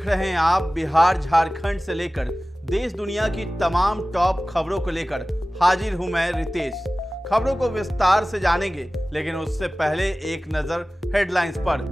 देख रहे हैं आप बिहार, झारखंड से लेकर देश, दुनिया की तमाम टॉप खबरों को लेकर हाजिर हूँ मैं रितेश। खबरों को विस्तार से जानेंगे, लेकिन उससे पहले एक नज़र हेडलाइंस पर।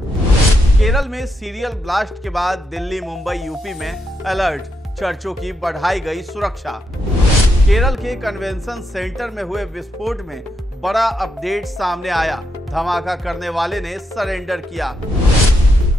केरल में सीरियल ब्लास्ट के बाद दिल्ली, मुंबई, यूपी में अलर्ट, चर्चों की बढ़ाई गई सुरक्षा। केरल के कन्वेंशन सेंटर में हुए विस्फोट में बड़ा अपडेट सामने आया। धमाका करने वाले ने सरेंडर किया।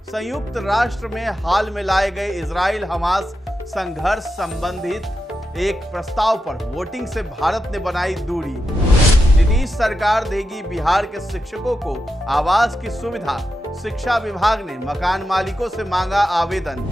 संयुक्त राष्ट्र में हाल में लाए गए इसराइल हमास संघर्ष संबंधित एक प्रस्ताव पर वोटिंग से भारत ने बनाई दूरी। नीतीश सरकार देगी बिहार के शिक्षकों को आवास की सुविधा। शिक्षा विभाग ने मकान मालिकों से मांगा आवेदन।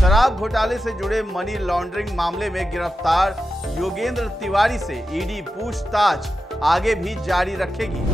शराब घोटाले से जुड़े मनी लॉन्ड्रिंग मामले में गिरफ़्तार योगेंद्र तिवारी से ईडी पूछताछ। आगे भी जारी रखेगी।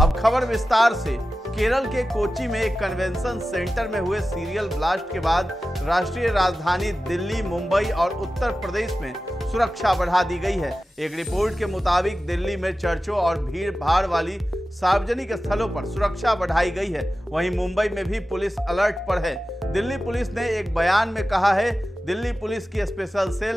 अब खबर विस्तार से। केरल के कोची में एक कन्वेंशन सेंटर में हुए सीरियल ब्लास्ट के बाद राष्ट्रीय राजधानी दिल्ली, मुंबई और उत्तर प्रदेश में सुरक्षा बढ़ा दी गई है। एक रिपोर्ट के मुताबिक दिल्ली में चर्चों और भीड़ भाड़ वाली सार्वजनिक स्थलों पर सुरक्षा बढ़ाई गई है। वहीं मुंबई में भी पुलिस अलर्ट पर है। दिल्ली पुलिस ने एक बयान में कहा है, दिल्ली पुलिस की स्पेशल सेल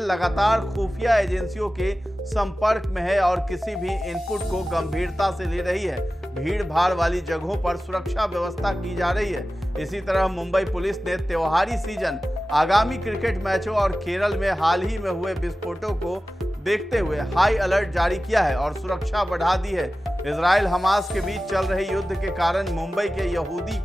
लगातार खुफिया एजेंसियों के संपर्क में है और किसी भी इनपुट को गंभीरता से ले रही है। भीड़ भाड़ वाली जगहों पर सुरक्षा व्यवस्था की जा रही है। इसी तरह मुंबई पुलिस ने त्योहारी सीज़न, आगामी क्रिकेट मैचों और केरल में हाल ही में हुए विस्फोटों को देखते हुए हाई अलर्ट जारी किया है और सुरक्षा बढ़ा दी है। इसराइल हमास के बीच चल रहे युद्ध के कारण मुंबई के यहूदी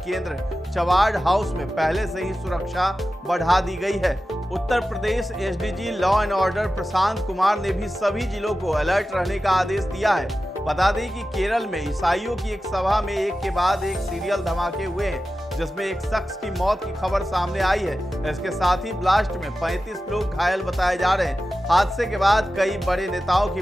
केंद्र चवाड हाउस में पहले से ही सुरक्षा बढ़ा दी गई है। Uttar Pradesh SDG law and order Prashant Kumar ने भी सभी जिलों को अलर्ट रहने का आदेश दिया है। बता दें कि केरल में ईसाइयों की एक सभा में एक के बाद एक सीरियल धमाके हुए हैं, जिसमें एक शख्स की मौत की खबर सामने आई है। इसके साथ ही ब्लास्ट में 35 लोग घायल बताए जा रहे हैं। हादसे के बाद कई बड़े नेताओं की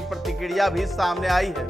प्रतिक्रिया भी सामने आई है।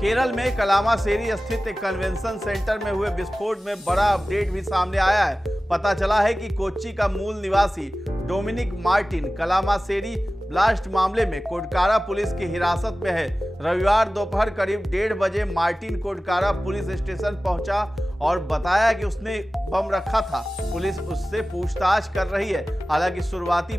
केरल में कलामासेरी स्थित एक कन्वेंशन सेंटर में हुए विस्फोट में बड़ा अपडेट भी सामने आया है। पता चला है कि कोच्चि का मूल निवासी डोमिनिक मार्टिन कलामासेरी ब्लास्ट मामले में कोटकारा पुलिस की हिरासत में है। रविवार दोपहर करीब डेढ़ बजे मार्टिन कोटकारा पुलिस स्टेशन पहुँचा और बताया कि उसने बम रखा था। पुलिस उससे पूछताछ कर रही है। हालाँकि शुरुआती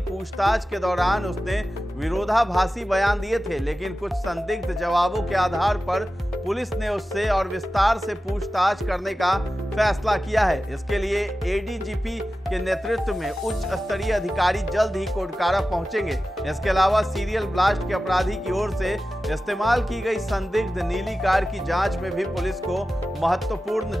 पूछताछ के दौरान उसने विरोधाभासी बयान दिए थे, लेकिन कुछ संदिग्ध जवाबों के आधार पर पुलिस ने उससे और विस्तार से पूछताछ करने का फैसला किया है। इसके लिए एडीजीपी के नेतृत्व में उच्च स्तरीय अधिकारी जल्द ही कोटकारा पहुँचेंगे। इसके अलावा सीरियल ब्लास्ट के अपराधी की ओर से इस्तेमाल की गई संदिग्ध नीली कार की जाँच में भी पुलिस को महत्वपूर्ण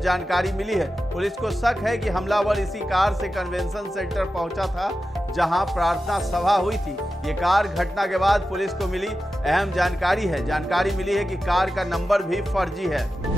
जानकारी मिली है। पुलिस को शक है कि हमलावर इसी कार से कन्वेंशन सेंटर पहुँचा था, जहाँ प्रार्थना सभा हुई थी। ये कार घटना के बाद पुलिस को मिली अहम जानकारी है। जानकारी मिली है कि कार का नंबर भी फर्जी है।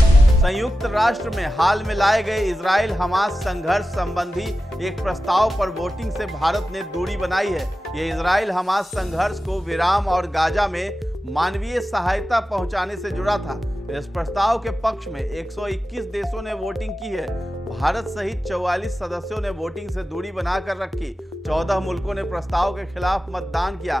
संयुक्त राष्ट्र में हाल में लाए गए इसराइल हमास संघर्ष संबंधी एक प्रस्ताव पर वोटिंग से भारत ने दूरी बनाई है। ये इसराइल हमास संघर्ष को विराम और गाजा में मानवीय सहायता पहुँचाने से जुड़ा था। इस प्रस्ताव के पक्ष में 121 देशों ने वोटिंग की है। भारत सहित 44 सदस्यों ने वोटिंग से दूरी बनाकर रखी। 14 मुल्कों ने प्रस्ताव के खिलाफ मतदान किया।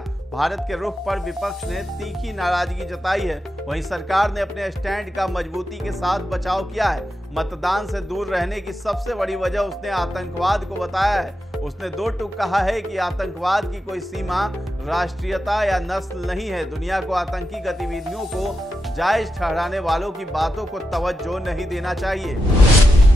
भारत के रुख पर विपक्ष ने तीखी नाराज़गी जताई है। वहीं सरकार ने अपने स्टैंड का मजबूती के साथ बचाव किया है। मतदान से दूर रहने की सबसे बड़ी वजह उसने आतंकवाद को बताया है। उसने दो टुक कहा है कि आतंकवाद की कोई सीमा, राष्ट्रीयता या नस्ल नहीं है। दुनिया को आतंकी गतिविधियों को जायज़ ठहराने वालों की बातों को तवज्जो नहीं देना चाहिए।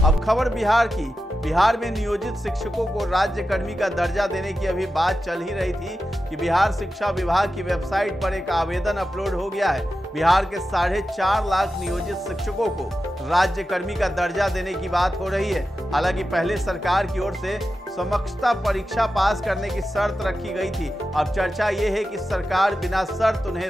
अब खबर बिहार की। बिहार में नियोजित शिक्षकों को राज्य कर्मी का दर्जा देने की अभी बात चल ही रही थी कि बिहार शिक्षा विभाग की वेबसाइट पर एक आवेदन अपलोड हो गया है। बिहार के साढ़े चार लाख नियोजित शिक्षकों को राज्य कर्मी का दर्जा देने की बात हो रही है। हालाँकि पहले सरकार की ओर से समक्षता परीक्षा पास करने की शर्त रखी गई थी। अब चर्चा ये है कि सरकार बिना शर्त उन्हें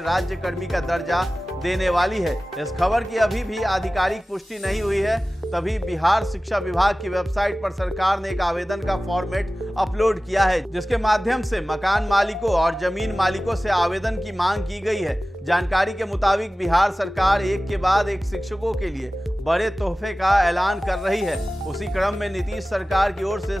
राज्य कर्मी का दर्जा देने वाली है। इस खबर की अभी भी आधिकारिक पुष्टि नहीं हुई है। तभी बिहार शिक्षा विभाग की वेबसाइट पर सरकार ने एक आवेदन का फॉर्मेट अपलोड किया है, जिसके माध्यम से मकान मालिकों और ज़मीन मालिकों से आवेदन की मांग की गई है। जानकारी के मुताबिक बिहार सरकार एक के बाद एक शिक्षकों के लिए बड़े तोहफे का ऐलान कर रही है। उसी क्रम में नीतीश सरकार की ओर से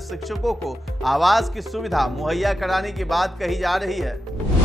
शिक्षकों को आवास की सुविधा मुहैया कराने की बात कही जा रही है।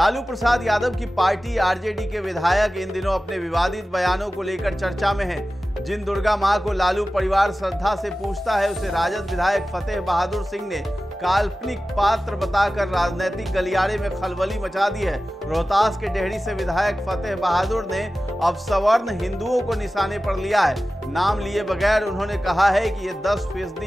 लालू प्रसाद यादव की पार्टी आरजेडी के विधायक इन दिनों अपने विवादित बयानों को लेकर चर्चा में हैं। जिन दुर्गा माँ को लालू परिवार श्रद्धा से पूछता है, उसे राजद विधायक फतेह बहादुर सिंह ने काल्पनिक पात्र बताकर राजनीतिक गलियारे में खलबली मचा दी है रोहतास के डेहरी से विधायक फतेह बहादुर ने अब सवर्ण हिंदुओं को निशाने पर लिया है नाम लिए बगैर उन्होंने कहा है कि ये 10 फ़ीसदी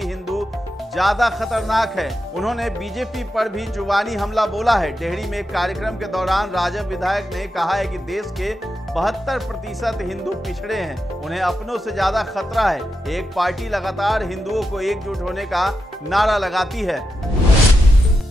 हिंदू ज़्यादा खतरनाक है। उन्होंने बीजेपी पर भी जुबानी हमला बोला है। डेहरी में कार्यक्रम के दौरान राजद विधायक ने कहा है कि देश के बहत्तर प्रतिशत हिंदू पिछड़े हैं। उन्हें अपनों से ज़्यादा खतरा है। एक पार्टी लगातार हिंदुओं को एकजुट होने का नारा लगाती है।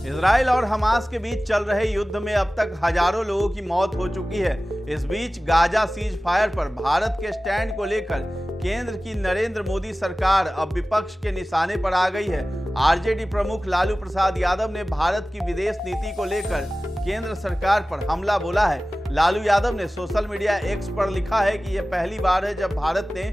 इसराइल और हमास के बीच चल रहे युद्ध में अब तक हज़ारों लोगों की मौत हो चुकी है। इस बीच गाजा सीज फायर पर भारत के स्टैंड को लेकर केंद्र की नरेंद्र मोदी सरकार अब विपक्ष के निशाने पर आ गई है। आरजेडी प्रमुख लालू प्रसाद यादव ने भारत की विदेश नीति को लेकर केंद्र सरकार पर हमला बोला है। लालू यादव ने सोशल मीडिया एक्स पर लिखा है कि यह पहली बार है जब भारत ने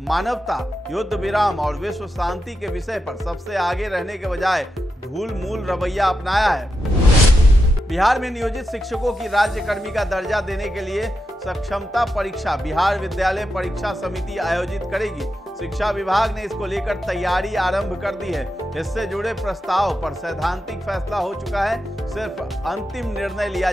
मानवता, युद्ध विराम और विश्व शांति के विषय पर सबसे आगे रहने के बजाय धूल मूल रवैया अपनाया है। बिहार में नियोजित शिक्षकों की राज्य कर्मी का दर्जा देने के लिए सक्षमता परीक्षा, बिहार विद्यालय परीक्षा समिति आयोजित करेगी। शिक्षा विभाग ने इसको लेकर तैयारी आरंभ कर दी है। इससे जुड़े प्रस्ताव पर सैद्धांतिक फैसला हो चुका है। सिर्फ़ अंतिम निर्णय लिया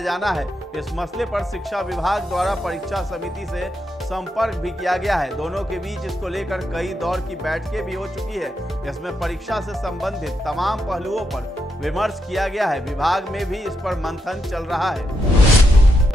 जाना है। इस मसले पर शिक्षा विभाग द्वारा परीक्षा समिति से संपर्क भी किया गया है। दोनों के बीच इसको लेकर कई दौर की बैठकें भी हो चुकी है। इसमें परीक्षा से संबंधित तमाम पहलुओं पर विमर्श किया गया है। विभाग में भी इस पर मंथन चल रहा है।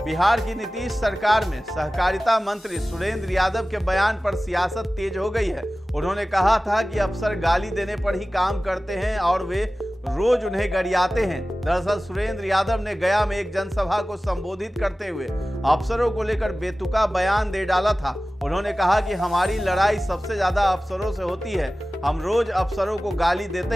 बिहार की नीतीश सरकार में सहकारिता मंत्री सुरेंद्र यादव के बयान पर सियासत तेज हो गई है। उन्होंने कहा था कि अफसर गाली देने पर ही काम करते हैं और वे रोज उन्हें गरियाते हैं। दरअसल सुरेंद्र यादव ने गया में एक जनसभा को संबोधित करते हुए अफसरों को लेकर बेतुका बयान दे डाला था। उन्होंने कहा कि हमारी लड़ाई सबसे ज़्यादा अफसरों से होती है। हम रोज अफसरों को गाली देते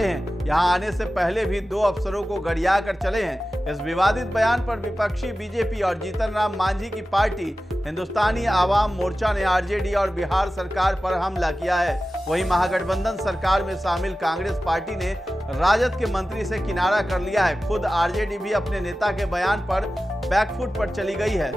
हैं। यहाँ आने से पहले भी दो अफसरों को गरिया कर चले हैं। इस विवादित बयान पर विपक्षी बीजेपी और जीतन राम मांझी की पार्टी, हिंदुस्तानी आवाम मोर्चा ने आरजेडी और बिहार सरकार पर हमला किया है। वहीं महागठबंधन सरकार में शामिल कांग्रेस पार्टी ने राजद के मंत्री से किनारा कर लिया है। खुद आरजेडी भी अपने नेता के बयान पर बैकफुट पर चली गई है।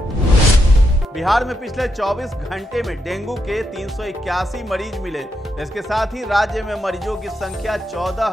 बिहार में पिछले 24 घंटे में डेंगू के तीन सौ इक्यासी मरीज़ मिले। इसके साथ ही राज्य में मरीजों की संख्या चौदह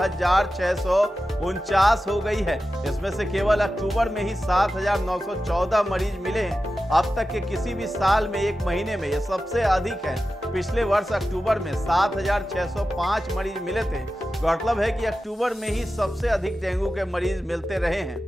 हो गई है। इसमें से केवल अक्टूबर में ही 7,914 मरीज़ मिले हैं। अब तक के किसी भी साल में एक महीने में यह सबसे अधिक है। पिछले वर्ष अक्टूबर में 7,605 मरीज़ मिले थे। गौरतलब है कि अक्टूबर में ही सबसे अधिक डेंगू के मरीज़ मिलते रहे हैं।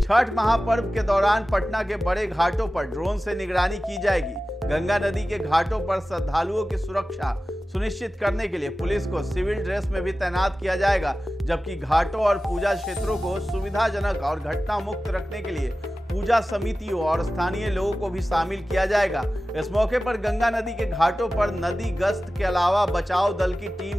छठ महापर्व के दौरान पटना के बड़े घाटों पर ड्रोन से निगरानी की जाएगी। गंगा नदी के घाटों पर श्रद्धालुओं की सुरक्षा सुनिश्चित करने के लिए पुलिस को सिविल ड्रेस में भी तैनात किया जाएगा, जबकि घाटों और पूजा क्षेत्रों को सुविधाजनक और घटना मुक्त रखने के लिए पूजा समितियों और स्थानीय लोगों को भी शामिल किया जाएगा। इस मौके पर गंगा नदी के घाटों पर नदी गश्त के अलावा बचाव दल की टीम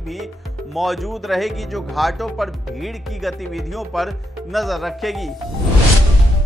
भी मौजूद रहेगी, जो घाटों पर भीड़ की गतिविधियों पर नज़र रखेगी।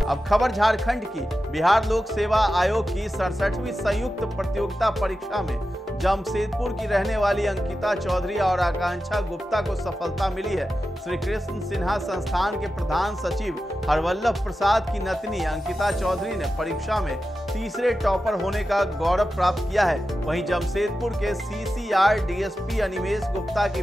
अब खबर झारखंड की। बिहार लोक सेवा आयोग की सड़सठवीं संयुक्त प्रतियोगिता परीक्षा में जमशेदपुर की रहने वाली अंकिता चौधरी और आकांक्षा गुप्ता को सफलता मिली है। श्री कृष्ण सिन्हा संस्थान के प्रधान सचिव हरवल्लभ प्रसाद की नतनी अंकिता चौधरी ने परीक्षा में तीसरे टॉपर होने का गौरव प्राप्त किया है। वहीं जमशेदपुर के सीसीआर डीएसपी अनिमेश गुप्ता की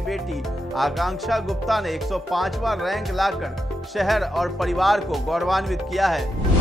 बेटी आकांक्षा गुप्ता ने 105वां रैंक लाकर शहर और परिवार को गौरवान्वित किया है।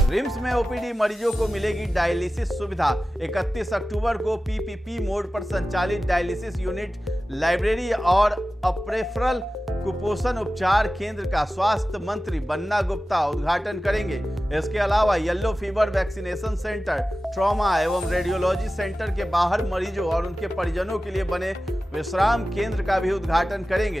रिम्स में ओपीडी मरीजों को मिलेगी डायलिसिस सुविधा। 31 अक्टूबर को पीपीपी मोड पर संचालित डायलिसिस यूनिट, लाइब्रेरी और अप्रेफरल कुपोषण उपचार केंद्र का स्वास्थ्य मंत्री बन्ना गुप्ता उद्घाटन करेंगे। इसके अलावा yellow fever vaccination centre, trauma एवं रेडियोलॉजी सेंटर के बाहर मरीजों और उनके परिजनों के लिए बने विश्राम केंद्र का भी उद्घाटन करेंगे।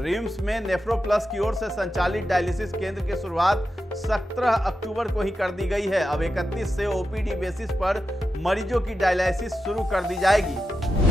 रिम्स में नेफ्रो प्लस की ओर से संचालित डायलिसिस केंद्र की शुरुआत 17 अक्टूबर को ही कर दी गई है। अब 31 से ओपीडी बेसिस पर मरीजों की डायलिसिस शुरू कर दी जाएगी।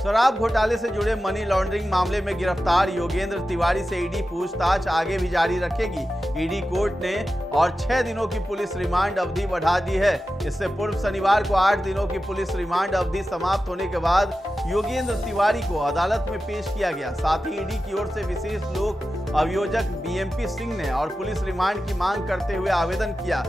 शराब घोटाले से जुड़े मनी लॉन्ड्रिंग मामले में गिरफ़्तार योगेंद्र तिवारी से ईडी पूछताछ आगे भी जारी रखेगी। ईडी कोर्ट ने और छह दिनों की पुलिस रिमांड अवधि बढ़ा दी है। इससे पूर्व शनिवार को आठ दिनों की पुलिस रिमांड अवधि समाप्त होने के बाद योगेंद्र तिवारी को अदालत में पेश किया गया। साथ ही ईडी की ओर से विशेष लोक अभियोजक बीएमपी सिंह ने और पुलिस रिमांड की मांग करते हुए आवेदन किया।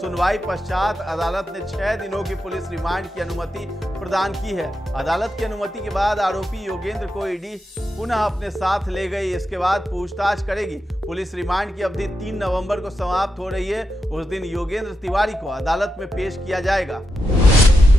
सुनवाई पश्चात अदालत ने छह दिनों की पुलिस रिमांड की अनुमति प्रदान की है। अदालत की अनुमति के बाद आरोपी योगेंद्र को ईडी पुनः अपने साथ ले गई। इसके बाद पूछताछ करेगी। पुलिस रिमांड की अवधि 3 नवंबर को समाप्त हो रही है। उस दिन योगेंद्र तिवारी को अदालत में पेश किया जाएगा।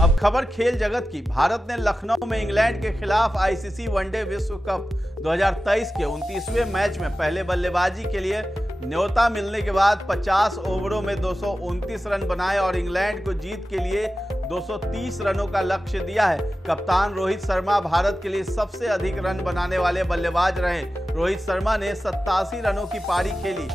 अब खबर खेल जगत की। भारत ने लखनऊ में इंग्लैंड के खिलाफ आईसीसी वनडे विश्व कप 2023 के 29वें मैच में पहले बल्लेबाजी के लिए न्योता मिलने के बाद 50 ओवरों में दो सौ उनतीस रन बनाए और इंग्लैंड को जीत के लिए 230 रनों का लक्ष्य दिया है। कप्तान रोहित शर्मा भारत के लिए सबसे अधिक रन बनाने वाले बल्लेबाज रहे। रोहित शर्मा ने सत्तासी रनों की पारी खेली।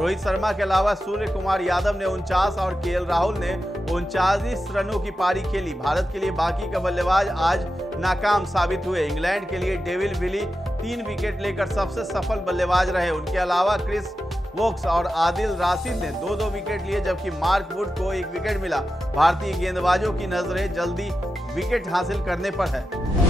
रोहित शर्मा के अलावा सूर्य कुमार यादव ने उनचास और के राहुल ने उनचालीस रनों की पारी खेली। भारत के लिए बाकी का बल्लेबाज आज नाकाम साबित हुए। इंग्लैंड के लिए डेविल विली तीन विकेट लेकर सबसे सफल बल्लेबाज रहे। उनके अलावा क्रिस वोक्स और आदिल राशिद ने दो दो विकेट लिए, जबकि मार्क वुड को एक विकेट मिला। भारतीय गेंदबाजों की नज़रें जल्दी विकेट हासिल करने पर है।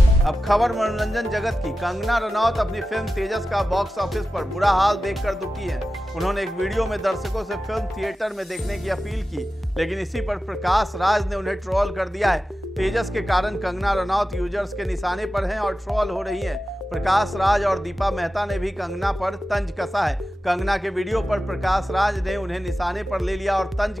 अब खबर मनोरंजन जगत की। कंगना रनौत अपनी फ़िल्म तेजस का बॉक्स ऑफ़िस पर बुरा हाल देखकर दुखी है। उन्होंने एक वीडियो में दर्शकों से फ़िल्म थिएटर में देखने की अपील की, लेकिन इसी पर प्रकाश राज ने उन्हें ट्रोल कर दिया है। तेजस के कारण कंगना रनौत यूज़र्स के निशाने पर हैं और ट्रोल हो रही हैं। प्रकाश राज और दीपा मेहता ने भी कंगना पर तंज कसा है। कंगना के वीडियो पर प्रकाश राज ने उन्हें निशाने पर ले लिया और तंज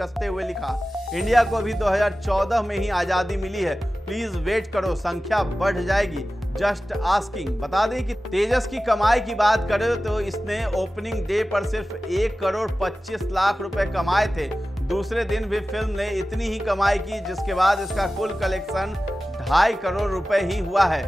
कसते हुए लिखा, इंडिया को अभी 2014 में ही आज़ादी मिली है। प्लीज़ वेट करो, संख्या बढ़ जाएगी। Just asking. बता दें कि तेजस की कमाई की बात करें तो इसने ओपनिंग डे पर सिर्फ़ एक करोड़ पच्चीस लाख रुपए कमाए थे। दूसरे दिन भी फ़िल्म ने इतनी ही कमाई की, जिसके बाद इसका कुल कलेक्शन ढाई करोड़ रुपए ही हुआ है।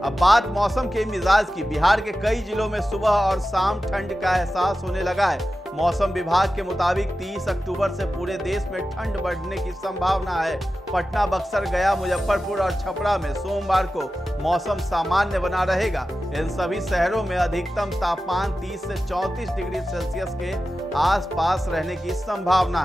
अब बात मौसम के मिजाज की। बिहार के कई जिलों में सुबह और शाम ठंड का एहसास होने लगा है। मौसम विभाग के मुताबिक 30 अक्टूबर से पूरे देश में ठंड बढ़ने की संभावना है। पटना, बक्सर, गया, मुजफ्फरपुर और छपरा में सोमवार को मौसम सामान्य बना रहेगा। इन सभी शहरों में अधिकतम तापमान 30 से 34 डिग्री सेल्सियस के आसपास रहने की संभावना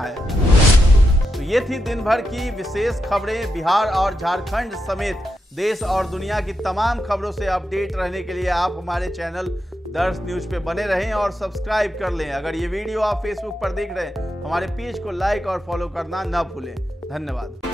है। तो ये थी दिन भर की विशेष खबरें। बिहार और झारखंड समेत देश और दुनिया की तमाम खबरों से अपडेट रहने के लिए आप हमारे चैनल दर्श न्यूज़ पे बने रहें और सब्सक्राइब कर लें। अगर ये वीडियो आप फेसबुक पर देख रहे हैं, हमारे पेज को लाइक और फॉलो करना ना भूलें। धन्यवाद।